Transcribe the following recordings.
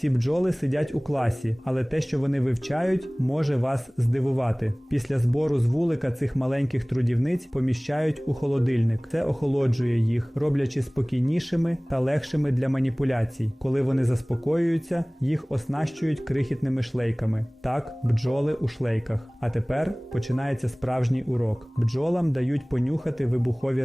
Ці бджоли сидять у класі, але те, що вони вивчають, може вас здивувати. Після збору з вулика цих маленьких трудівниць поміщають у холодильник. Це охолоджує їх, роблячи спокійнішими та легшими для маніпуляцій. Коли вони заспокоюються, їх оснащують крихітними шлейками. Так, бджоли у шлейках. А тепер починається справжній урок. Бджолам дають понюхати вибухові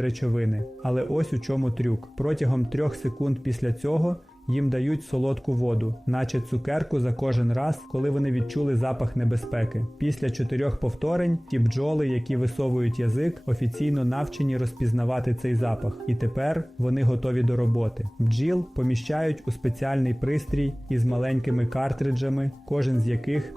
речовини. Але ось у чому трюк. Протягом трьох секунд після цього їм дають солодку воду, наче цукерку за кожен раз, коли вони відчули запах небезпеки. Після чотирьох повторень ті бджоли, які висовують язик, офіційно навчені розпізнавати цей запах, і тепер вони готові до роботи. Бджіл поміщають у спеціальний пристрій із маленькими картриджами, кожен з яких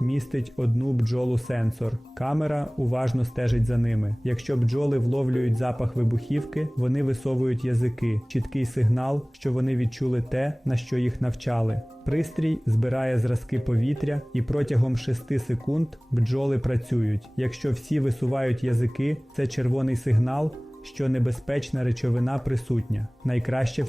містить одну бджолу сенсор. Камера уважно стежить за ними. Якщо бджоли вловлюють запах вибухівки, вони висовують язики, чіткий сигнал, що вони відчули те, на що їх навчали. Пристрій збирає зразки повітря і протягом 6 секунд бджоли працюють. Якщо всі висувають язики, це червоний сигнал. Що небезпечна речовина присутня. Найкраще в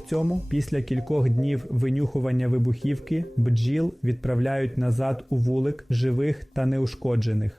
цьому після кількох днів винюхування вибухівки бджіл відправляють назад у вулик живих та неушкоджених.